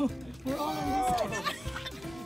We're all on this side.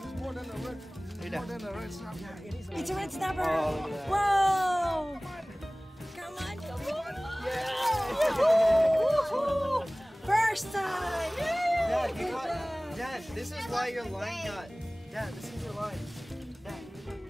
It's more than a red. It's more than a red snapper. It's a red snapper. Oh, that. Whoa! Come on, come on. Woohoo! First time. Dad, you got. Dad, this is why your line got. Dad, this is your line. Dad,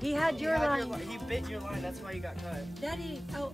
He had you your had line. li- he bit your line. That's why you got cut. Daddy, oh,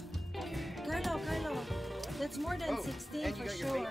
Carlo, Carlo. That's more than Oh, 16 and you for your sure.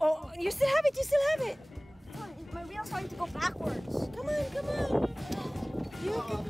Oh, you still have it. You still have it. My wheel's starting to go backwards. Come on, come on. You can.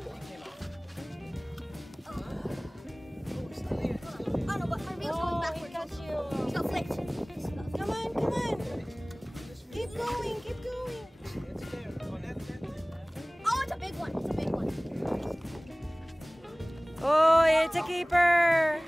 Oh no, but my reel's going Oh, he backwards. got you. He got flicked. Come on, come on. Keep going, keep going. Oh, it's a big one. It's a big one. Oh, it's a keeper.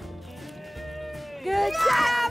Good job,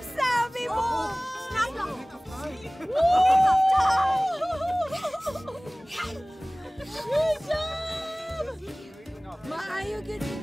Good job. Maayo, good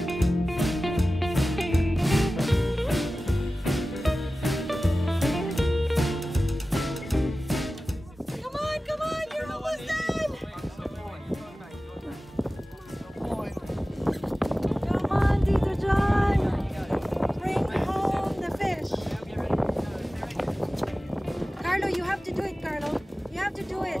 have to do it, Carlo. You have to do it.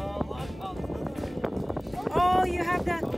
Oh, you have that.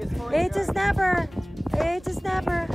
It's a snapper. It's a snapper.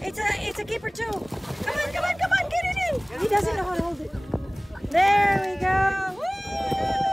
It's a it's a keeper too. Come on, come on, come on, get it in. He doesn't know how to hold it. There we go.